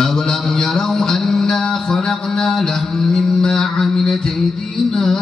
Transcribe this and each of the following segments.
أولم يروا أنا خلقنا لهم مما عملت أيدينا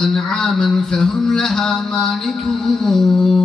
أنعاما فهم لها مالكون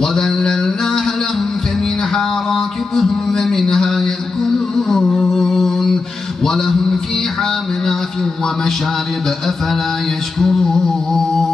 وذللناها لهم فمنها راكبهم ومنها يأكلون ولهم فيها منافع ومشارب أفلا يشكرون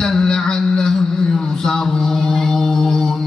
لعلهم ينصرون.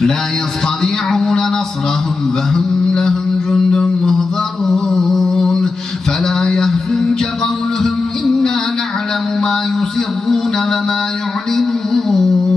لا يستطيعون نصرهم فهم لهم جند مهضرون فلا يهزنك قولهم إنا نعلم ما يسرون وما يعلنون.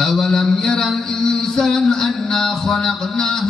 أولم يرى الإنسان أنا خلقناه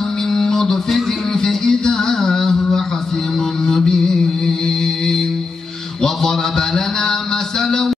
وضرب لنا مثلا